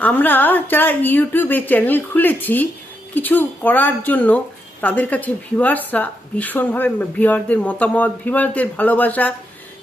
আমরা যারা ইউটিউবে চ্যানেল খুলেছি, কিছু করার জন্য তাদের কাছে ভিউয়ার্সরা ভীষণভাবে ভিউয়ারদের মতামত, ভিউয়ারদের ভালোবাসা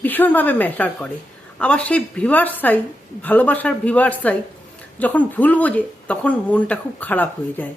ভীষণভাবে ম্যাটার করে। আবার সেই ভিউয়ার্সাই ভালোবাসার ভিউয়ার্সাই যখন ভুল বোঝে, তখন মনটা খুব খারাপ হয়ে যায়।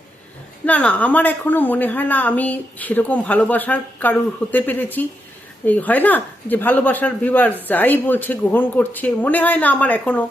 না না, আমার এখনও মনে হয় না আমি সেরকম ভালোবাসার কারুর হতে পেরেছি। হয় না যে ভালোবাসার ভিউয়ার যাই বলছে, গ্রহণ করছে, মনে হয় না আমার এখনও।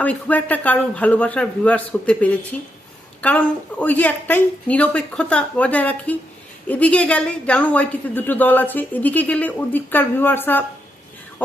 আমি খুব একটা কারুর ভালোবাসার ভিউয়ার্স হতে পেরেছি। কারণ ওই যে একটাই নিরপেক্ষতা বজায় রাখি। এদিকে গেলে, জানো ওয়াইটিতে দুটো দল আছে। এদিকে গেলে ওদিককার ভিউয়ার্সরা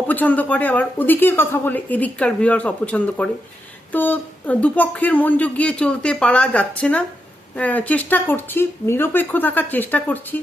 অপছন্দ করে, আবার ওদিকের কথা বলে এদিককার ভিউয়ার্স অপছন্দ করে। তো দুপক্ষের মন জুগিয়ে চলতে পারা যাচ্ছে না। চেষ্টা করছি, নিরপেক্ষ থাকার চেষ্টা করছি।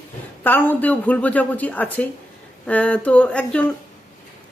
তার মধ্যেও ভুল বোঝাবুঝি আছেই। তো একজন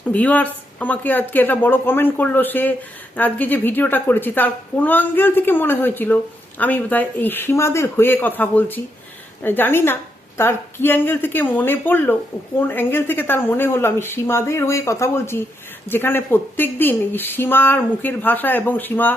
ভিউয়ার্স আমাকে আজকে একটা বড় কমেন্ট করল, সে আজকে যে ভিডিওটা করেছি, তার কোনো অ্যাঙ্গেল থেকে মনে হয়েছিল, আমি বোধহয় এই সীমাদের হয়ে কথা বলছি। জানি না তার কি অ্যাঙ্গেল থেকে মনে পড়ল, কোন অ্যাঙ্গেল থেকে তার মনে হলো, আমি সীমাদের হয়ে কথা বলছি, যেখানে প্রত্যেক দিন এই সীমার মুখের ভাষা এবং সীমা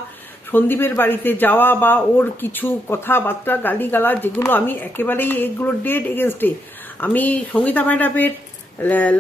সন্দীপের বাড়িতে যাওয়া বা ওর কিছু কথাবার্তা গালিগালা যেগুলো আমি একেবারেই এগুলো ডেড এগেনস্টে আমি সঙ্গীতা ম্যাডামের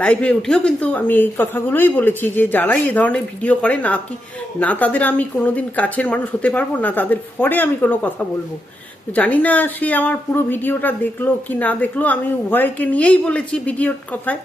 লাইভে উঠেও কিন্তু আমি এই কথাগুলোই বলেছি যে যারাই এ ধরনের ভিডিও করে, না কি, না তাদের আমি কোনোদিন কাছের মানুষ হতে পারব, না তাদের ফরে আমি কোনো কথা বলব। তো জানি না সে আমার পুরো ভিডিওটা দেখল কি না দেখল, আমি উভয়কে নিয়েই বলেছি ভিডিওর কথায়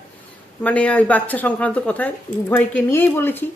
মানে ওই বাচ্চা সংক্রান্ত কথায়, উভয়কে নিয়েই বলেছি।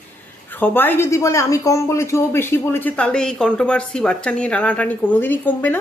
সবাই যদি বলে আমি কম বলেছি, ও বেশি বলেছে, তাহলে এই কন্ট্রোভার্সি বাচ্চা নিয়ে টানাটানি কোনোদিনই কমবে না।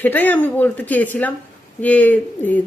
সেটাই আমি বলতে চেয়েছিলাম। যে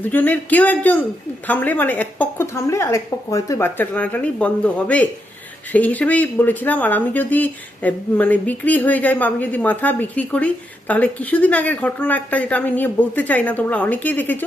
দুজনের কেউ একজন থামলে মানে এক পক্ষ থামলে আর এক পক্ষ হয়তো বাচ্চা টানাটানি বন্ধ হবে। সেই হিসেবেই বলেছিলাম, আর আমি যদি মানে বিক্রি হয়ে যায় বা আমি যদি মাথা বিক্রি করি, তাহলে কিছুদিন আগের ঘটনা একটা যেটা আমি নিয়ে বলতে চাই না, তোমরা অনেকেই দেখেছ।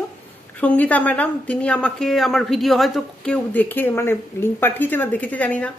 সঙ্গীতা ম্যাডাম, তিনি আমাকে, আমার ভিডিও হয়তো কেউ দেখে মানে লিঙ্ক পাঠিয়েছে না, দেখেছে, জানি না।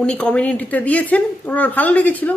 উনি কমিউনিটিতে দিয়েছেন, ওনার ভালো লেগেছিল।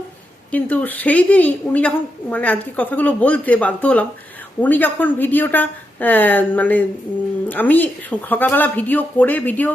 কিন্তু সেই দিনই উনি যখন মানে আজকে কথাগুলো বলতে বাধ্য হলাম উনি যখন ভিডিওটা মানে আমি সকালবেলা ভিডিও করে, ভিডিও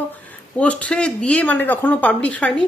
পোস্টে দিয়ে মানে তখনও পাবলিশ হয়নি,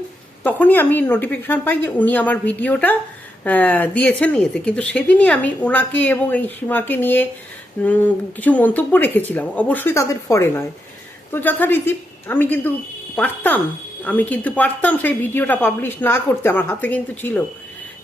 তখনই আমি নোটিফিকেশান পাই যে উনি আমার ভিডিওটা দিয়েছেন ইয়েতে। কিন্তু সেদিনই আমি ওনাকে এবং এই সীমাকে নিয়ে কিছু মন্তব্য রেখেছিলাম। অবশ্যই তাদের ফরে নয়। তো যথারীতি আমি কিন্তু পারতাম, আমি কিন্তু পারতাম সেই ভিডিওটা পাবলিশ না করতে, আমার হাতে কিন্তু ছিল।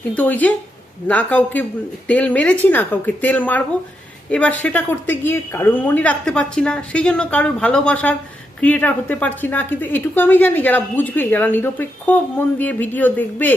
কিন্তু ওই যে, না কাউকে তেল মেরেছি, না কাউকে তেল মারবো এবার সেটা করতে গিয়ে কারুর মনই রাখতে পারছি না, সেই জন্য কারুর ভালোবাসার ক্রিয়েটার হতে পারছি না। কিন্তু এটুকু আমি জানি, যারা বুঝবে, যারা নিরপেক্ষ মন দিয়ে ভিডিও দেখবে,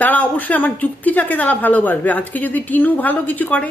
তারা অবশ্যই আমার যুক্তিটাকে তারা ভালোবাসবে। আজকে যদি টিনু ভালো কিছু করে,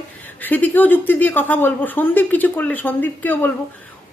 সেদিকেও যুক্তি দিয়ে কথা বলব। সন্দীপ কিছু করলে সন্দীপকেও বলব।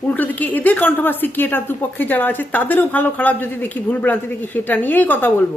উল্টো দিকে এদের কন্ট্রোভার্সি কি এটা দুপক্ষে যারা আছে, তাদেরও ভালো খারাপ যদি দেখি, ভুল ভ্রান্তি দেখি, সেটা নিয়েই কথা বলব।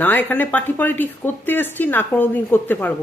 না এখানে পার্টি পলিটিক্স করতে এসছি, না কোনোদিন করতে পারব।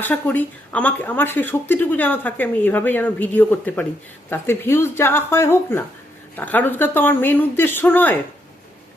আশা করি আমাকে, আমার সেই শক্তিটুকু যেন থাকে, আমি এভাবে যেন ভিডিও করতে পারি। তাতে ভিউজ যা হয় হোক না, টাকা রোজগার তো আমার মেন উদ্দেশ্য নয়।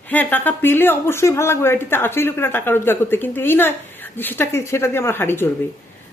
হ্যাঁ টাকা পেলে অবশ্যই ভালো লাগবে এটিতে আসেই লোকেরা টাকা রোজগার করতে, কিন্তু এই নয় যে সেটাকে, সেটা দিয়ে আমার হাড়ি চলবে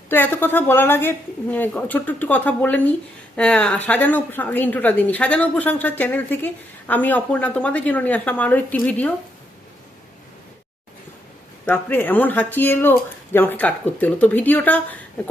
তো এত কথা বলার আগে ছোট্ট একটু কথা বলে নিই। সাজানো ইন্ট্রোটা দিনই সাজানো উপসংসার চ্যানেল থেকে আমি অপর্ণা তোমাদের জন্য নিয়ে আসলাম আরও একটি ভিডিও তারপরে এমন হাঁচিয়ে এলো যে আমাকে কাট করতে হলো। তো ভিডিওটা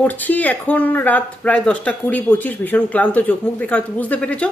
করছি এখন রাত প্রায় দশটা কুড়ি পঁচিশ, ভীষণ ক্লান্ত, চোখ মুখ দেখে হয়তো বুঝতে পেরেছ।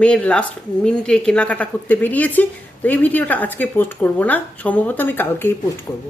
মেয়ের লাস্ট মিনিটে কেনাকাটা করতে বেরিয়েছি। তো এই ভিডিওটা আজকে পোস্ট করব না, সম্ভবত আমি কালকেই পোস্ট করব।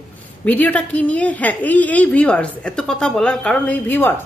ভিডিওটা কি নিয়ে? হ্যাঁ এই এই ভিউয়ার্স এত কথা বলার কারণ এই ভিউয়ার্স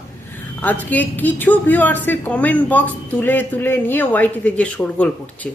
আজকে কিছু ভিউয়ার্সের কমেন্ট বক্স তুলে তুলে নিয়ে ওয়াইটিতে যে শোরগোল পড়ছে।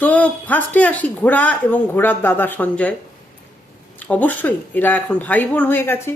তো ফার্স্টে আসি ঘোড়া এবং ঘোড়ার দাদা সঞ্জয়। অবশ্যই, এরা এখন ভাই বোন হয়ে গেছে।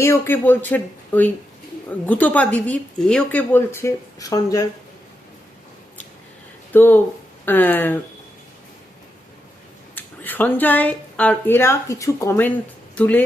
এ ওকে বলছে ওই গুতপা দিদি, এ ওকে বলছে সঞ্জয়। তো সঞ্জয় আর এরা কিছু কমেন্ট তুলে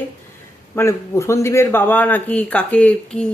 মানে সন্দীপের বাবা নাকি কাকে কি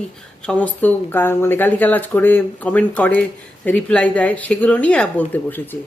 সমস্ত মানে গালিগালাজ করে কমেন্ট করে রিপ্লাই দেয়, সেগুলো নিয়ে বলতে বসেছে।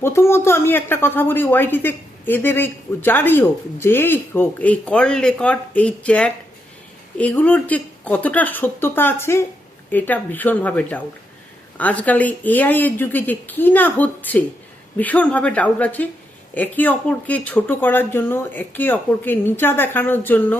প্রথমত আমি একটা কথা বলি, ওয়াইটিতে এদের এই যারই হোক, যেই হোক, এই কল রেকর্ড, এই চ্যাট, এগুলোর যে কতটা সত্যতা আছে, এটা ভীষণভাবে ডাউট আজকাল এই এআই এর যুগে যে কি না হচ্ছে, ভীষণভাবে ডাউট আছে। একে অপরকে ছোট করার জন্য, একে অপরকে নিচা দেখানোর জন্য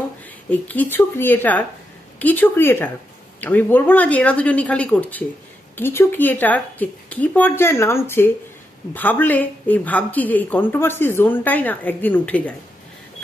এই কিছু ক্রিয়েটার কিছু ক্রিয়েটার আমি বলব না যে এরা দুজনই খালি করছে, কিছু ক্রিয়েটার যে কি পর্যায়ে নামছে ভাবলে, এই ভাবছি যে এই কন্ট্রোভার্সি জোনটাই না একদিন উঠে যায়।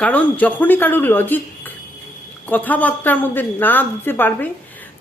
কারণ যখনই কারোর লজিক কথাবার্তার মধ্যে না দিতে পারবে,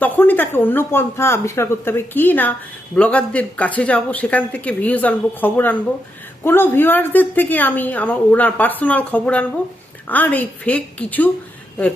তখনই তাকে অন্য পন্থা আবিষ্কার করতে হবে। কি না, ব্লগারদের কাছে যাব, সেখান থেকে ভিউজ আনব, খবর আনব। কোনো ভিউয়ার্সদের থেকে আমি আমার ওনার পার্সোনাল খবর আনব। আর এই ফেক কিছু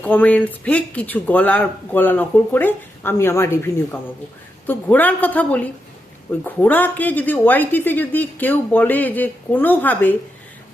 কমেন্টস ফেক কিছু গলার, গলা নকল করে আমি আমার রেভিনিউ কামাবো। তো ঘোড়ার কথা বলি ওই ঘোড়াকে যদি ওয়াইটিতে যদি কেউ বলে যে কোনোভাবে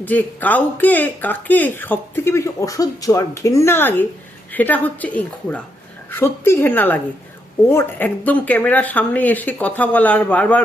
যে কাউকে, কাকে সব থেকে বেশি অসহ্য আর ঘেন্না লাগে, সেটা হচ্ছে এই ঘোড়া। সত্যি ঘেন্না লাগে। ওর একদম ক্যামেরার সামনে এসে কথা বলার, বারবার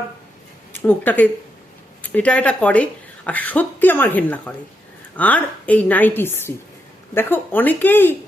মুখটাকে এটা এটা করে, আর সত্যি আমার ঘেন্না করে। আর এই নাইটি স্ত্রী দেখো, অনেকেই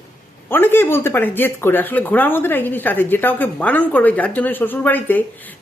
অনেকেই বলতে পারে জেদ করে, আসলে ঘোড়ার মধ্যে এই জিনিসটা আছে, যেটা ওকে বারণ করবে, যার জন্য শ্বশুর বাড়িতে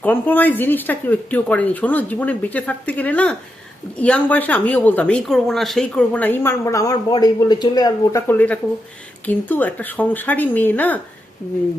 কম্প্রোমাইজ জিনিসটা কেউ একটিও করেনি। শোনো, জীবনে বেঁচে থাকতে গেলে না ইয়াং বয়সে আমিও বলতাম, এই করব না, সেই করব না, এই মানবো না, আমার বর এই বলে চলে আসব, ওটা করলে এটা করব। কিন্তু একটা সংসারী মেয়ে না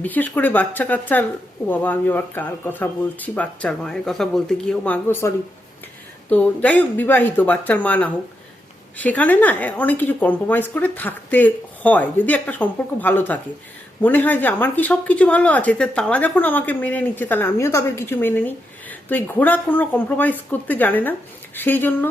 বিশেষ করে বাচ্চা কাচ্চার, ও বাবা, আমি আবার কার কথা বলছি, বাচ্চার মায়ের কথা বলতে গিয়ে, ও মা গো সরি তো যাই হোক, বিবাহিত, বাচ্চার মা না হোক সেখানে না অনেক কিছু কম্প্রোমাইজ করে থাকতে হয়। যদি একটা সম্পর্ক ভালো থাকে। মনে হয় যে, আমার কি সব কিছু ভালো আছে? তো তারা যখন আমাকে মেনে নিচ্ছে, তাহলে আমিও তাদের কিছু মেনে নিই। তো এই ঘোড়া কোনো কম্প্রোমাইজ করতে জানে না। সেই জন্য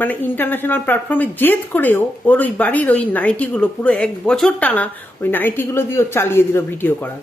মানে ইন্টারন্যাশনাল প্ল্যাটফর্মে জেদ করেও ওর ওই বাড়ির ওই নাইটিগুলো পুরো এক বছর টানা ওই নাইটিগুলো দিয়ে চালিয়ে দিল ভিডিও করার।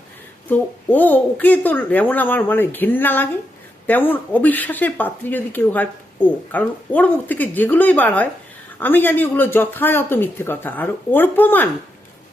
তো ও, ওকে তো যেমন আমার মানে ঘেন্না লাগে, তেমন অবিশ্বাসের পাত্রী যদি কেউ হয় ও। কারণ ওর মুখ থেকে যেগুলোই বার হয় আমি জানি ওগুলো যথাযথ মিথ্যে কথা। আর ওর প্রমাণ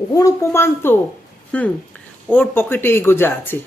ওর প্রমাণ তো, হুম, ওর পকেটে এই গোজা আছে।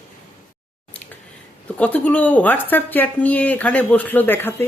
তো কতগুলো হোয়াটসঅ্যাপ চ্যাট নিয়ে এখানে বসল দেখাতে।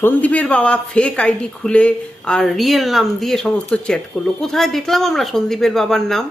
সন্দীপের বাবা ফেক আইডি খুলে আর রিয়েল নাম দিয়ে সমস্ত চ্যাট করল। কোথায় দেখলাম আমরা সন্দীপের বাবার নাম?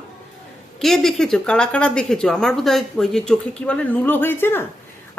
কে দেখেছ? কারা কারা দেখেছ? আমার বোধ হয় ওই যে চোখে কি বলে, নুলো হয়েছে না?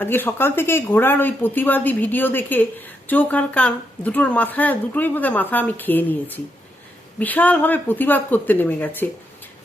আজকে সকাল থেকে ঘোড়ার ওই প্রতিবাদী ভিডিও দেখে চোখ আর কান দুটোর মাথায়, দুটোই বোধহয় মাথা আমি খেয়ে নিয়েছি। বিশালভাবে প্রতিবাদ করতে নেমে গেছে।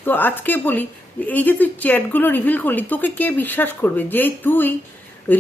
তো আজকে বলি, এই যে তুই চ্যাটগুলো রিভিল করলি, তোকে কে বিশ্বাস করবে? যেই তুই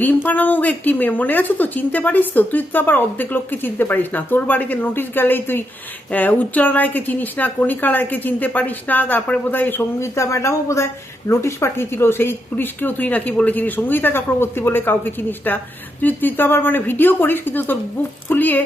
রিম্পা নামক একটি মেয়ে, মনে আছে তো? চিনতে পারিস তো? তুই তো আবার অর্ধেক লোককে চিনতে পারিস না। তোর বাড়িতে নোটিশ গেলেই তুই উজ্জ্বল রায়কে চিনিস না, কণিকা রায়কে চিনতে পারিস না, তারপরে বোধহয় সঙ্গীতা ম্যাডামও বোধহয় নোটিশ পাঠিয়েছিল, সেই পুলিশকেও তুই নাকি বলেছিলি, সঙ্গীতা চক্রবর্তী বলে কাউকে চিনিস না। তুই তুই তো আবার মানে ভিডিও করিস, কিন্তু তোর বুক ফুলিয়ে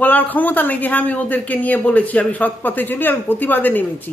বলার ক্ষমতা নেই যে হ্যাঁ আমি ওদেরকে নিয়ে বলেছি, আমি সৎ পথে চলি, আমি প্রতিবাদে নেমেছি।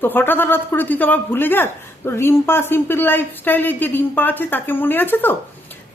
তো হঠাৎ হঠাৎ করে তুই তো আবার ভুলে যাস? তো রিম্পা সিম্পল লাইফস্টাইলের যে রিম্পা আছে, তাকে মনে আছে তো?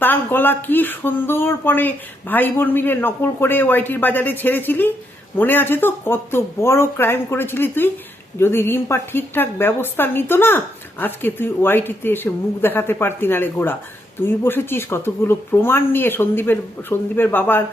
তার গলা কি সুন্দরপণে ভাই বোন মিলে নকল করে ওয়াইটির বাজারে ছেড়েছিলি? মনে আছে তো? কত বড় ক্রাইম করেছিলি তুই? যদি রিম্পা ঠিকঠাক ব্যবস্থা নিত না, আজকে তুই ওয়াইটিতে এসে মুখ দেখাতে পারতি না রে ঘোড়া। তুই বসেছিস কতগুলো প্রমাণ নিয়ে সন্দীপের সন্দীপের বাবার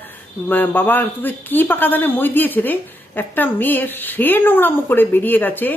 বাবার তোদের কি পাকাদানে মই দিয়েছে রে? একটা মেয়ে সে নোংরামো করে বেরিয়ে গেছে,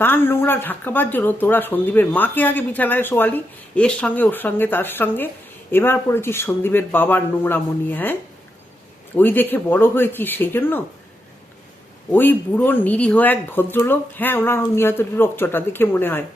তার নোংরা ঢাকাবার জন্য তোরা সন্দীপের মাকে আগে বিছানায় শোয়ালি, এর সঙ্গে ওর সঙ্গে তার সঙ্গে। এবার পড়েছি সন্দীপের বাবার নোংরা মনি হ্যাঁ? ওই দেখে বড় হয়েছি সেই জন্য ওই বুড়ো নিরীহ এক ভদ্রলোক হ্যাঁ ওনার নিহত একটু রকচটা দেখে মনে হয়।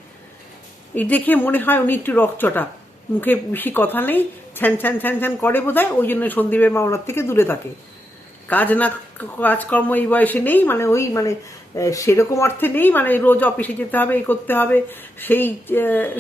এই দেখে মনে হয় উনি একটু রকচটা মুখে বেশি কথা নেই, ছ্যান ছ্যান ছ্যান ছ্যান করে বোধ হয় ওই জন্য সন্দীপের মা ওনার থেকে দূরে থাকে। কাজ না, কাজকর্ম এই বয়সে নেই মানে ওই মানে সেরকম অর্থে নেই মানে রোজ অফিসে যেতে হবে এই করতে হবে, সেই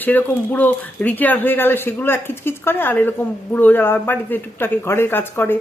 সেরকম বুড়ো রিটায়ার হয়ে গেলে সেগুলো এক খিচখিচ করে, আর এরকম বুড়ো যারা বাড়িতে টুকটাকে ঘরের কাজ করে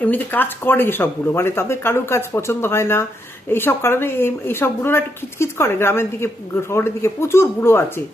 এমনিতে কাজ করে যেসব বুড়ো মানে তাদের কারোর কাজ পছন্দ হয় না, এইসব কারণে এই- এইসব বুড়োরা একটু খিচখিচ করে, গ্রামের দিকে, শহরের দিকে প্রচুর বুড়ো আছে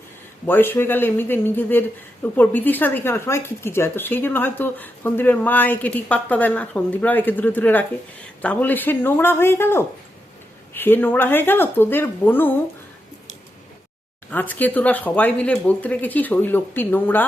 বয়স হয়ে গেলে এমনিতে নিজেদের উপর বিদিশা দেখে অনেক সময় খিচখিচে হয়। তো সেই জন্য হয়তো সন্দীপের মা একে ঠিক পাত্তা দেয় না সন্দীপরাও একে দূরে দূরে রাখে। তা বলে সে নোংরা হয়ে গেল? সে নোংরা হয়ে গেল? তোদের বনু, আজকে তোরা সবাই মিলে বলতে রেখেছিস ওই লোকটি নোংরা,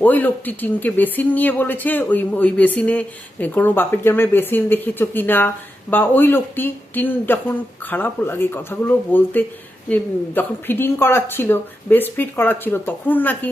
ওই লোকটি টিনকে বেসিন নিয়ে বলেছে, ওই ওই বেসিনে কোনো বাপের জন্মে বেসিন দেখেছ কিনা? বা ওই লোকটি টিন যখন খারাপ লাগে কথাগুলো বলতে যে, যখন ফিডিং করাচ্ছিল বেস্ট ফিট করাচ্ছিল তখন নাকি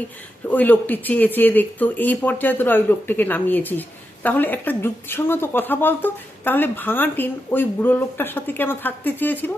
ওই লোকটি চেয়ে চেয়ে দেখতো এই পর্যায়ে তোরা ওই লোকটিকে নামিয়েছিস। তাহলে একটা যুক্তিসঙ্গত কথা বলতো তাহলে ভাঙা টিন ওই বুড়ো লোকটার সাথে কেন থাকতে চেয়েছিল?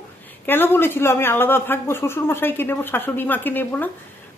কেন বলেছিল আমি আলাদা থাকব শ্বশুর মশাইকে নেব শাশুড়ি মাকে নেব না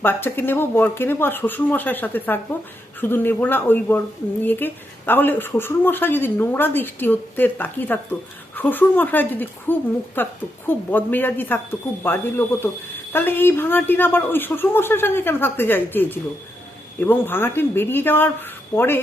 বাচ্চাকে নেব বরকে নেব আর শ্বশুর মশাইয়ের সাথে থাকব শুধু নেব না ওই বর ইয়েকে? তাহলে শ্বশুর মশাই যদি নোংরা দৃষ্টি হতে তাকিয়ে থাকতো শ্বশুর মশাই যদি খুব মুখ থাকতো, খুব বদমেজাজি থাকতো, খুব বাজে লোক হতো, তাহলে এই ভাঙাটিন আবার ওই শ্বশুর মশাইয়ের সঙ্গে কেন থাকতে চাই চেয়েছিল এবং ভাঙাটিন বেরিয়ে যাওয়ার পরে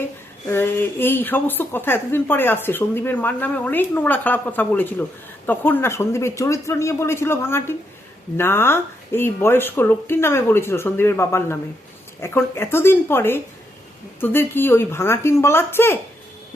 এই সমস্ত কথা এতদিন পরে আসছে। সন্দীপের মার নামে অনেক নোংরা খারাপ কথা বলেছিল। তখন না সন্দীপের চরিত্র নিয়ে বলেছিল ভাঙাটিন, না এই বয়স্ক লোকটির নামে বলেছিল সন্দীপের বাবার নামে। এখন এতদিন পরে তোদের কি ওই ভাঙাটিন বলাচ্ছে?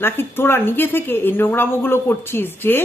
নাকি তোরা নিজে থেকে এই নোংরামোগুলো করছিস যে,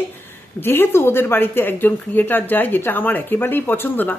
যেহেতু ওদের বাড়িতে একজন ক্রিয়েটার যায়, যেটা আমার একেবারেই পছন্দ না,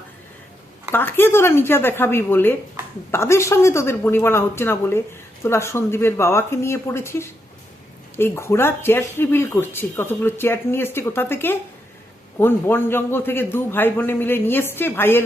তাকে তোরা নিচা দেখাবি বলে, তাদের সঙ্গে তোদের বনিবনা হচ্ছে না বলে তোরা সন্দীপের বাবাকে নিয়ে পড়েছিস? এই ঘোড়া চ্যাট রিভিল করছে, কতগুলো চ্যাট নিয়ে এসছে কোথা থেকে? কোন বন জঙ্গল থেকে দু ভাই বোনে মিলে নিয়ে এসছে? ভাইয়ের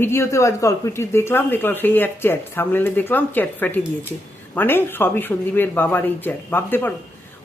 ভিডিওতেও আজ গল্পটি দেখলাম দেখলাম সেই এক চ্যাট সামলেলে দেখলাম, চ্যাট ফ্যাটি দিয়েছে। মানে সবই সন্দীপের বাবার এই চ্যাট, ভাবতে পারো।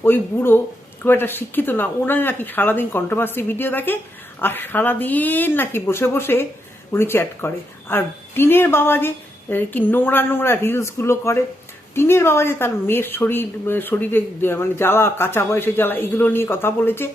ওই বুড়ো খুব একটা শিক্ষিত না ওরা নাকি সারাদিন কন্ট্রোভার্সি ভিডিও দেখে আর সারাদিন নাকি বসে বসে উনি চ্যাট করে। আর টিনের বাবা যে কি নোংরা নোংরা রিলসগুলো করে, টিনের বাবা যে তার মেয়ের শরীর শরীরে মানে জ্বালা, কাঁচা বয়সে জ্বালা, এগুলো নিয়ে কথা বলেছে।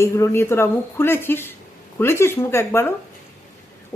এইগুলো নিয়ে তোরা মুখ খুলেছিস? খুলেছিস মুখ একবারও?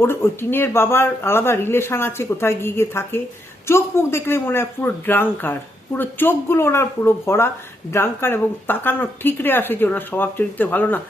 ওর, ওই টিনের বাবার আলাদা রিলেশন আছে, কোথায় গিয়ে গিয়ে থাকে? চোখ মুখ দেখলে মনে হয় পুরো ড্রাঙ্কার। পুরো চোখগুলো ওনার পুরো ভরা, ড্রাঙ্কার এবং তাকানো ঠিকরে আসে যে ওনার স্বভাব চরিত্র ভালো না।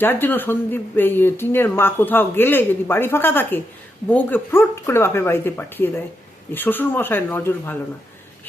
যার জন্য সন্দীপ এই টিনের মা কোথাও গেলে যদি বাড়ি ফাঁকা থাকে, বউকে ফ্রুট করে বাপের বাড়িতে পাঠিয়ে দেয়। এই শ্বশুর মশাইয়ের নজর ভালো না।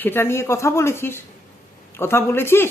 সেটা নিয়ে কথা বলেছিস? কথা বলেছিস?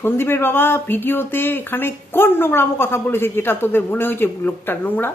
সন্দীপের বাবা ভিডিওতে এখানে কোন নোংরামো কথা বলেছে যেটা তোদের মনে হয়েছে লোকটা নোংরা?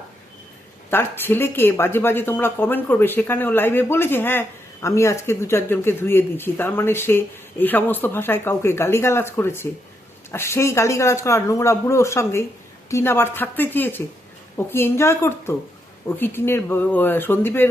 তার ছেলেকে বাজে বাজে তোমরা কমেন্ট করবে সেখানে ও লাইভে বলেছে হ্যাঁ আমি আজকে দু চারজনকে ধুয়ে দিয়েছি। তার মানে সে এই সমস্ত ভাষায় কাউকে গালিগালাজ করেছে। আর সেই গালিগালাজ করার নোংরা বুড়োর সঙ্গেই টিন আবার থাকতে চেয়েছে। ও কি এনজয় করতো? ও কি টিনের সন্দীপের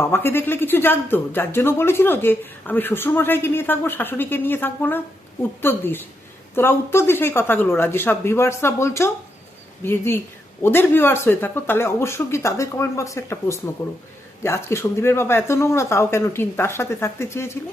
বাবাকে দেখলে কিছু জাগতো যার জন্য বলেছিল যে, আমি শ্বশুরমশাইকে নিয়ে থাকব, শাশুড়িকে নিয়ে থাকব না। উত্তর দিস। তোরা উত্তর দিস এই কথাগুলো আর যেসব ভিভার্সরা বলছো? যদি ওদের ভিউয়ার্স হয়ে থাকো, তাহলে অবশ্যই তাদের কমেন্ট বক্সে একটা প্রশ্ন করো। যে আজকে সন্দীপের বাবা এত নোংরা, তাও কেন টিন তার সাথে থাকতে চেয়েছিল?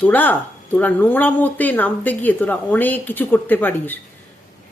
তোরা তোরা নোংরা মতে নামতে গিয়ে তোরা অনেক কিছু করতে পারিস।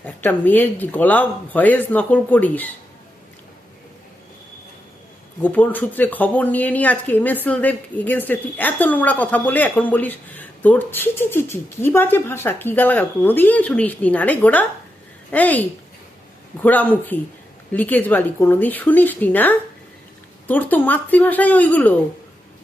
একটা মেয়ের গলা ভয়েস নকল করিস। গোপন সূত্রে খবর নিয়ে নিয়ে আজকে এমএসএলদের এগেনস্টে তুই এত নোংরা কথা বলে এখন বলিস, তোর ছি ছি ছি ছি, কি বাজে ভাষা, কি গালাগাল? কোনোদিন শুনিস নি না রে গোড়া এই ঘোড়ামুখী, লিকেজ বালি কোনোদিন শুনিস নি না? তোর তো মাতৃভাষাই ওইগুলো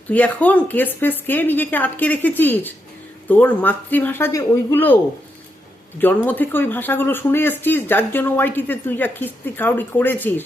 তুই এখন কেস ফেস কে নিজেকে আটকে রেখেছিস তোর মাতৃভাষা যে ওইগুলো জন্ম থেকে ওই ভাষাগুলো শুনে এসছিস যার জন্য ওয়াইটিতে তুই যা খিস্তি কাউরি করেছিস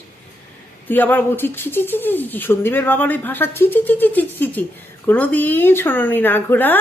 তুই আবার বলছিস ছি ছি ছি ছি ছি, ছি সন্দীপের বাবার ওই ভাষা ছি ছি ছি ছি ছি ছি ছি কোনোদিন শোনি না ঘোরা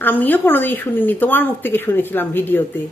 আমিও কোনোদিন শুনিনি তোমার মুখ থেকে শুনেছিলাম ভিডিওতে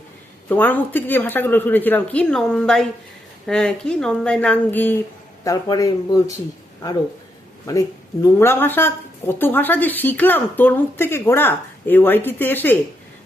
তোমার মুখ থেকে যে ভাষাগুলো শুনেছিলাম কি নন্দাই হ্যাঁ, কি নন্দাই নাঙ্গি তারপরে বলছি আরও। মানে নোংরা ভাষা কত ভাষা যে শিখলাম তোর মুখ থেকে গোড়া এই ওয়াইটিতে এসে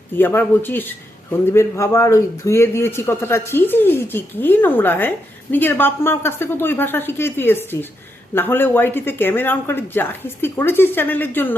তুই আবার বলছিস সন্দীপের ভাবার ওই ধুয়ে দিয়েছি কথাটা ছি ছি ছি, ছি কি নোংরা হ্যাঁ? নিজের বাপ মার কাছ থেকে তো ওই ভাষা শিখেই তুই এসছিস। না হলে ওয়াইটিতে ক্যামেরা অন করে যা খিস্তি করেছিস চ্যানেলের জন্য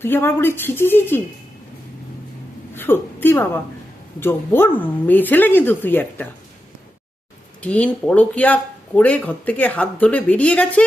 তুই আবার বলিস ছিচি ছিচি সত্যি বাবা জব্বর মেয়ে ছেলে কিন্তু তুই একটা। টিন পরকিয়া করে ঘর থেকে হাত ধরে বেরিয়ে গেছে।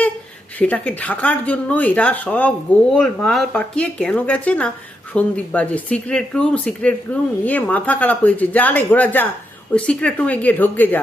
সেটাকে ঢাকার জন্য এরা সব গোল মাল পাকিয়ে কেন গেছে না? সন্দীপ বাজে সিক্রেট রুম সিক্রেট রুম নিয়ে মাথা খারাপ হয়েছে। যা রে ঘোরা যা। ওই সিক্রেট রুমে গিয়ে ঢোকগে যা।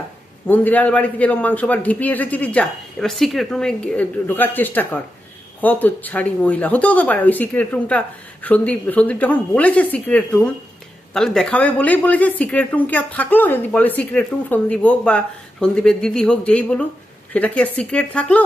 মন্দিরাল বাড়িতে যেরকম মাংস ভাত ঢিপি এসেছিলি, যা। এবার সিক্রেট রুমে ঢোকার চেষ্টা কর। কত ছাড়ি মহিলা। হতে হতে পারে, ওই সিক্রেট রুমটা সন্দীপ সন্দীপ যখন বলেছে সিক্রেট রুম তাহলে দেখাবে বলেই বলেছে সিক্রেট রুম কি আর থাকল? যদি বলে সিক্রেট রুম সন্দীপ হোক বা সন্দীপের দিদি হোক, যেই বলুক, সেটা কি আর সিক্রেট থাকল?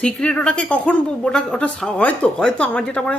সিক্রেট ওটাকে কখন ওটা ওটা হয়তো হয়তো আমার যেটা মানে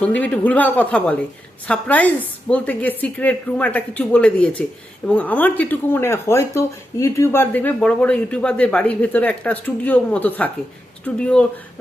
সন্দীপ একটু ভুলভাল কথা বলে। সারপ্রাইজ বলতে গিয়ে সিক্রেট রুম একটা কিছু বলে দিয়েছে। এবং আমার যেটুকু মনে হয়, হয়তো ইউটিউবার দেখবে বড় বড় ইউটিউবারদের বাড়ির ভেতরে একটা স্টুডিও মতো থাকে। স্টুডিও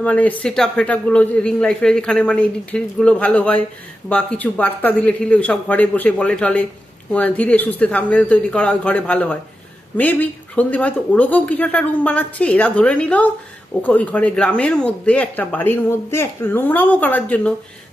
মানে সেট আপ ফেট আপগুলো যে রিং লাইফের যেখানে মানে এডিট টেডিটগুলো ভালো হয় বা কিছু বার্তা দিলে ঠিলে সব ঘরে বসে বলে আহ, ধীরে সুস্থে থামনেল তৈরি করা ওই ঘরে ভালো হয়। মেবি সন্দীপ হয়তো ওরকম কিছু একটা রুম বানাচ্ছে এরা ধরে নিল ওকে ওই ঘরে গ্রামের মধ্যে একটা বাড়ির মধ্যে একটা নোংরামো করার জন্য।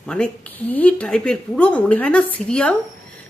মানে কি টাইপের পুরো মনে হয় না সিরিয়াল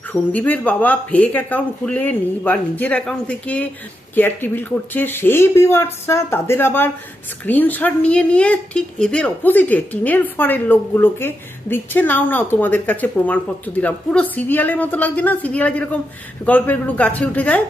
সন্দীপের বাবা ফেক অ্যাকাউন্ট খুলে নি- বা নিজের অ্যাকাউন্ট থেকে কেয়ার টিবিল করছে, সেই ভিউয়ার্সরা তাদের আবার স্ক্রিনশট নিয়ে নিয়ে ঠিক এদের অপোজিটে টিনের ফরের লোকগুলোকে দিচ্ছে। নাও নাও, তোমাদের কাছে প্রমাণপত্র দিলাম। পুরো সিরিয়ালের মতো লাগছে না? সিরিয়ালে যেরকম গল্পেরগুলো গাছে উঠে যায়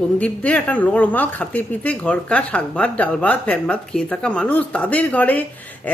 সন্দীপদের একটা নর্মাল খাতে পিতে ঘরকা শাক ভাত, ডাল ভাত, ফ্যান ভাত খেয়ে থাকা মানুষ। তাদের ঘরে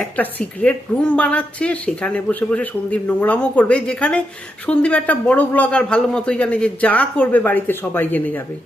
একটা সিক্রেট রুম বানাচ্ছে, সেখানে বসে বসে সন্দীপ নোংরামও করবে, যেখানে সন্দীপ একটা বড় ব্লগার ভালো মতোই জানে যে যা করবে বাড়িতে সবাই জেনে যাবে।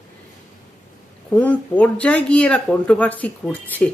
কোন পর্যায়ে গিয়ে এরা কন্ট্রোভার্সি করছে?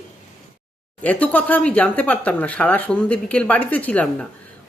এত কথা আমি জানতে পারতাম না, সারা সন্ধে বিকেল বাড়িতে ছিলাম না।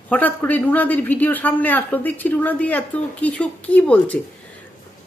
হঠাৎ করে রুনাদের ভিডিও সামনে আসলো, দেখছি রুনাদি এত কিছু কি বলছে?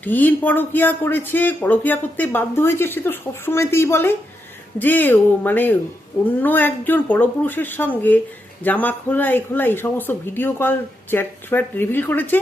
টিন পরকিয়া করেছে, পরকিয়া করতে বাধ্য হয়েছে, সে তো সবসময়তেই বলে যে, ও মানে অন্য একজন পরপুরুষের সঙ্গে জামা খোলা, এ খোলা, এই সমস্ত ভিডিও কল চ্যাট ফ্যাট রিভিল করেছে।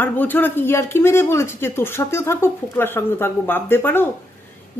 আর বলছো নাকি ইয়ারকি মেরে বলেছে যে, তোর সাথেও থাকব ফোকলার সঙ্গে থাকব ভাবতে পারো?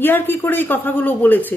ইয়ারকি করে এই কথাগুলো বলেছে।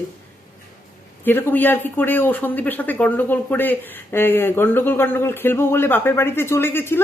যেরকম ইয়ারকি করে ও সন্দীপের সাথে গন্ডগোল করে গন্ডগোল গন্ডগোল খেলব বলে বাপের বাড়িতে চলে গেছিল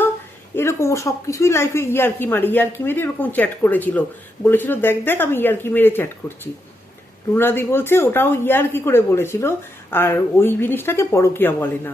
এরকম ও সবকিছুই লাইফে ইয়ারকি মারে ইয়ারকি মেরে এরকম চ্যাট করেছিল। বলেছিল দেখ দেখ আমি ইয়ারকি মেরে চ্যাট করছি। রুনাদি বলছে ওটাও ইয়ারকি করে বলেছিল? আর ওই জিনিসটাকে পরকিয়া বলে না।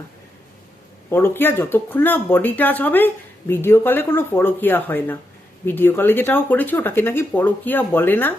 পরকিয়া যতক্ষণ না বডি টাচ হবে ভিডিও কলে কোনো পরকিয়া হয় না। ভিডিও কলে যেটাও করেছে ওটাকে নাকি পরকিয়া বলে না।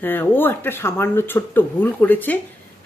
হ্যাঁ, ও একটা সামান্য ছোট্ট ভুল করেছে।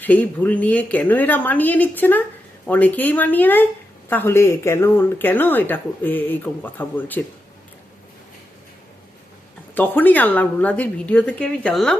সেই ভুল নিয়ে কেন এরা মানিয়ে নিচ্ছে না? অনেকেই মানিয়ে নেয়। তাহলে কেন কেন এটা এইরকম কথা বলছে? তখনই জানলাম, রুনাদির ভিডিও থেকে আমি জানলাম,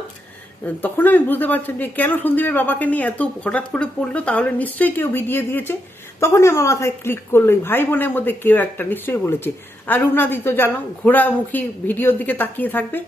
তখন আমি বুঝতে পারছি যে কেন সন্দীপের বাবাকে নিয়ে এত হঠাৎ করে পড়ল, তাহলে নিশ্চয়ই কেউ ভিডিও দিয়েছে। তখনই আমার মাথায় ক্লিক করল, এই ভাই বোনের মধ্যে কেউ একটা, নিশ্চয়ই বলেছে। আর রুনাদি তো জানো, ঘোড়ামুখী ভিডিওর দিকে তাকিয়ে থাকবে,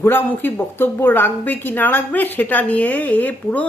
ঘোড়ামুখী বক্তব্য রাখবে কি না রাখবে, সেটা নিয়ে এ পুরো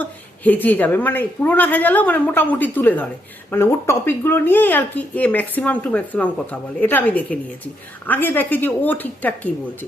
হেজিয়ে যাবে। মানে পুরো না হেজালেও মানে মোটামুটি তুলে ধরে। মানে ওর টপিকগুলো নিয়েই আর কি এ ম্যাক্সিমাম টু ম্যাক্সিমাম কথা বলে। এটা আমি দেখে নিয়েছি। আগে দেখে যে ও ঠিকঠাক কি বলছে।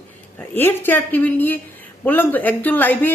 এর চেয়ার টেবিল নিয়ে বললাম তো, একজন লাইভে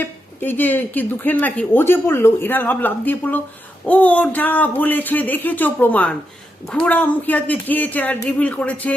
এই যে কি দুঃখের নাকি, ও যে বলল, এরা লাভ লাভ দিয়ে বলল ও যা বলেছে, দেখেছ প্রমাণ? ঘোড়া মুখিয়াকে যে চেয়ার রিভিল করেছে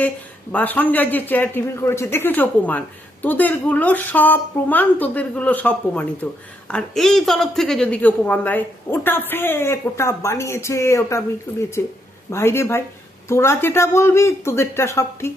বা সঞ্জয় যে চেয়ার রিভিল করেছে, দেখেছ প্রমাণ? তোদেরগুলো সব প্রমাণ, তোদেরগুলো সব প্রমাণিত। আর এই তরফ থেকে যদি কেউ প্রমাণ দেয়, ওটা ফেক ওটা বানিয়েছে, ওটা বিক্রিয়েছে ভাই রে ভাই, তোরা যেটা বলবি, তোদেরটা সব ঠিক।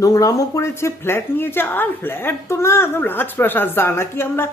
নোংরামও করেছে ফ্ল্যাট নিয়েছে, আর ফ্ল্যাট তো না, একদম রাজপ্রাসাদ যা, নাকি আমরা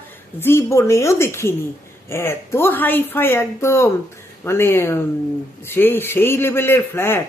জীবনেও দেখিনি। এত হাইফাই একদম। মানে সেই সেই লেভেলের ফ্ল্যাট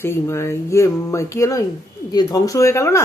সেই ইয়ে কি হলো যে ধ্বংস হয়ে গেল না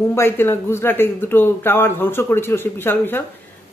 মুম্বাইতে না গুজরাটে দুটো টাওয়ার ধ্বংস করেছিল সে বিশাল বিশাল,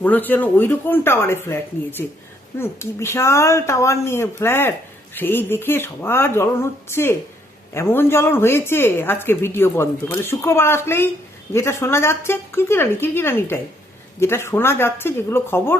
মনে হচ্ছে যেন ওই রকম টাওয়ারে ফ্ল্যাট নিয়েছে। হুম, কি বিশাল টাওয়ার নিয়ে ফ্ল্যাট সেই দেখে সবার জ্বলন হচ্ছে, এমন জ্বলন হয়েছে, আজকে ভিডিও বন্ধ। মানে শুক্রবার আসলেই যেটা শোনা যাচ্ছে, কিরকিরানি কিরকিরানিটাই যেটা শোনা যাচ্ছে, যেগুলো খবর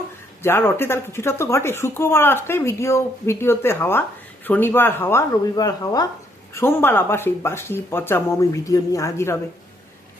যা রটে তার কিছুটা তো ঘটে। শুক্রবার আসলেই ভিডিও ভিডিওতে হাওয়া, শনিবার হাওয়া, রবিবার হাওয়া, সোমবার আবার সেই বাসি, পচা, মমি ভিডিও নিয়ে হাজির হবে।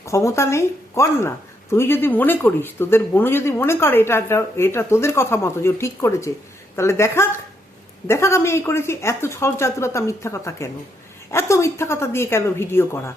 ক্ষমতা নেই, কর না। তুই যদি মনে করিস, তোদের বোনু যদি মনে করে এটা, এটা- তোদের কথা মতো যে ঠিক করেছে, তাহলে দেখাক দেখাক আমি এই করেছি, এত ছল চাতুরতা মিথ্যা কথা কেন? এত মিথ্যা কথা দিয়ে কেন ভিডিও করা?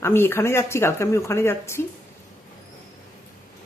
আমি এখানে যাচ্ছি, কালকে আমি ওখানে যাচ্ছি।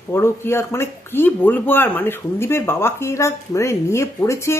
বড় কি আর মানে কি বলব আর? মানে সন্দীপের বাবাকে এরা মানে নিয়ে পড়েছে।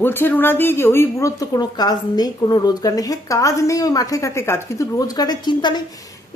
বলছে রুনাদি যে, ওই বুড়োর তো কোনো কাজ নেই, কোনো রোজগার নেই। হ্যাঁ কাজ নেই, ওই মাঠে ঘাটে কাজ, কিন্তু রোজগারের চিন্তা নেই।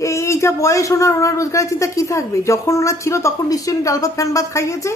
এই যা বয়স, ওনার ওনার রোজগারের চিন্তা কি থাকবে? যখন ওনার ছিল, তখন নিশ্চয়ই ডাল ভাত, ফ্যান ভাত খাইয়েছে।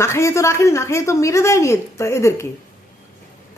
না খাইয়ে তো রাখেনি, না খাইয়ে তো মেরে দেয়নি এদেরকে।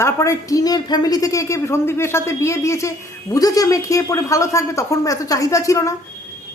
তারপরে টিনের ফ্যামিলি থেকে একে সন্দীপের সাথে বিয়ে দিয়েছে। বুঝেছে, মেয়ে খেয়ে পড়ে ভালো থাকবে, তখন এত চাহিদা ছিল না।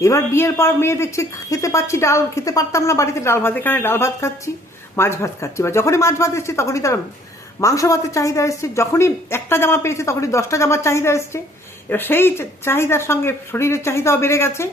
এবার বিয়ের পর মেয়ে দেখছে, খেতে পাচ্ছি ডাল, খেতে পারতাম না, বাড়িতে ডাল ভাত, এখানে ডাল ভাত খাচ্ছি, মাছ ভাত খাচ্ছি। বা যখনই মাছ ভাত এসছে, তখনই তার মাংস ভাতের চাহিদা এসছে। যখনই একটা জামা পেয়েছে, তখনই দশটা জামার চাহিদা এসছে। এবার সেই চাহিদার সঙ্গে শরীরের চাহিদাও বেড়ে গেছে।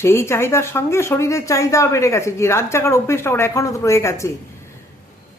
সেই চাহিদার সঙ্গে শরীরের চাহিদাও বেড়ে গেছে। যে রাত জাগার অভ্যেসটা ওর এখনও রয়ে গেছে।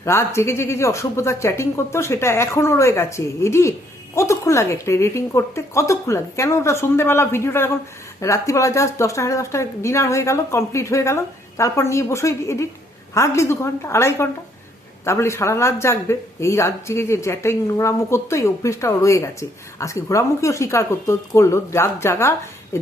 রাত জেগে জেগে যে অসভ্যতার চ্যাটিং করতো, সেটা এখনও রয়ে গেছে। এডি কতক্ষণ লাগে একটা এডিটিং করতে? কতক্ষণ লাগে? কেন ওটা সন্ধ্যেবেলা ভিডিওটা যখন রাত্রিবেলা জাস্ট দশটা সাড়ে দশটায় ডিনার হয়ে গেল কমপ্লিট হয়ে গেল, তারপর নিয়ে বসেই এডিট হার্ডলি দু ঘণ্টা, আড়াই ঘণ্টা। তারপরে সারা রাত জাগবে। এই রাত জেগে যে চ্যাটিং ঘোরামো করতো, এই অভ্যেসটাও রয়ে গেছে। আজকে ঘোরামুখিও স্বীকার করতো, করল, রাত জাগা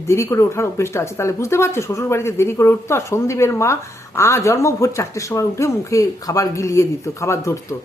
দেরি করে ওঠার অভ্যেসটা আছে। তাহলে বুঝতে পারছ শ্বশুর বাড়িতে দেরি করে উঠতো, আর সন্দীপের মা আ জন্ম ভোর চারটের সময় উঠে মুখে খাবার গিলিয়ে দিত, খাবার ধরতো।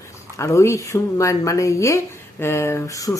আর ওই মানে ইয়ে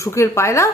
সুখের পায়রা।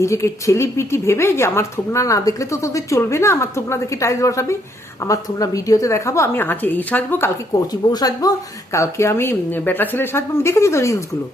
নিজেকে ছেলি পিটি ভেবে যে আমার থোকনা না দেখলে তো তোদের চলবে না, আমার থোকনা দেখে টাইলস বসাবি, আমার থোকনা ভিডিওতে দেখাবো, আমি আজ এই সাজবো, কালকে কচি বউ সাজবো, কালকে আমি বেটা ছেলে সাজবো, আমি দেখেছি তো রিলসগুলো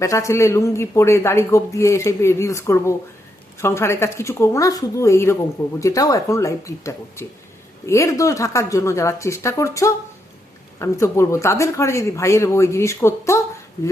বেটা ছেলে লুঙ্গি পরে দাড়ি গোপ দিয়ে সেই রিলস করব, সংসারের কাজ কিছু করব না, শুধু এইরকম করব, যেটাও এখন লাইভ ট্রিটটা করছে। এর দোষ ঢাকার জন্য যারা চেষ্টা করছ, আমি তো বলব, তাদের ঘরে যদি ভাইয়ের বউ এই জিনিস করতো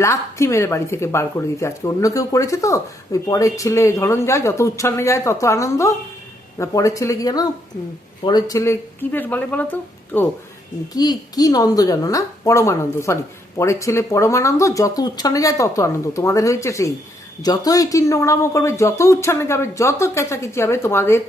লাথি মেরে বাড়ি থেকে বার করে দিতে আজকে অন্য কেউ করেছে তো? ওই পরের ছেলে ধরন যায়, যত উচ্ছন্নে যায়, তত আনন্দ। না, পরের ছেলে কি জানো? পরের ছেলে কি বেশ বলে বলো তো? ও কি কি নন্দ জানো না? পরমানন্দ সরি পরের ছেলে পরমানন্দ, যত উচ্ছন্নে যায়, তত আনন্দ। তোমাদের হয়েছে সেই। যত এই তিন নোংরামো করবে, যত উচ্ছন্নে যাবে, যত কেঁচাকেচি হবে, তোমাদের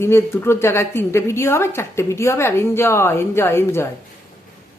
দিনের দুটোর জায়গায় তিনটে ভিডিও হবে, চারটে ভিডিও হবে, আর এনজয় এনজয় এনজয়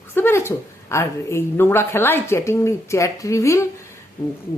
বুঝতে পেরেছ? আর এই নোংরা খেলায় chatting, chat reveal,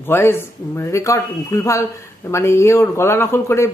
voice record, ভুলভাল মানে এ ওর গলা নকল করে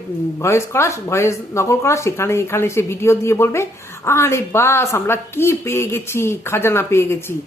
ভয়েস করা, ভয়েস নকল করা, সেখানে, এখানে সে ভিডিও দিয়ে বলবে, আরে বাস, আমরা কি পেয়ে গেছি, খাজানা পেয়ে গেছি।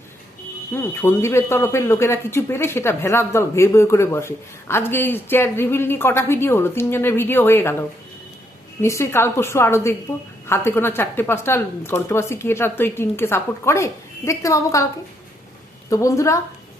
হুম, সন্দীপের তরফের লোকেরা কিছু পেরে সেটা ভেড়ার দল ভেয়ে করে বসে। আজকে এই চ্যাট রিভিল নিয়ে কটা ভিডিও হলো? তিনজনের ভিডিও হয়ে গেল। নিশ্চয়ই কাল পরশু আরও দেখব। হাতে কোনো চারটে, পাঁচটা কন্ট্রোভার্সি ক্রিয়েটার তো এই টিমকে সাপোর্ট করে, দেখতে পাবো কালকে। তো বন্ধুরা,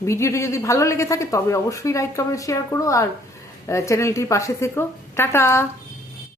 ভিডিওটি যদি ভালো লেগে থাকে, তবে অবশ্যই লাইক কমেন্ট শেয়ার করো আর চ্যানেলটির পাশে থেকো। টাটা!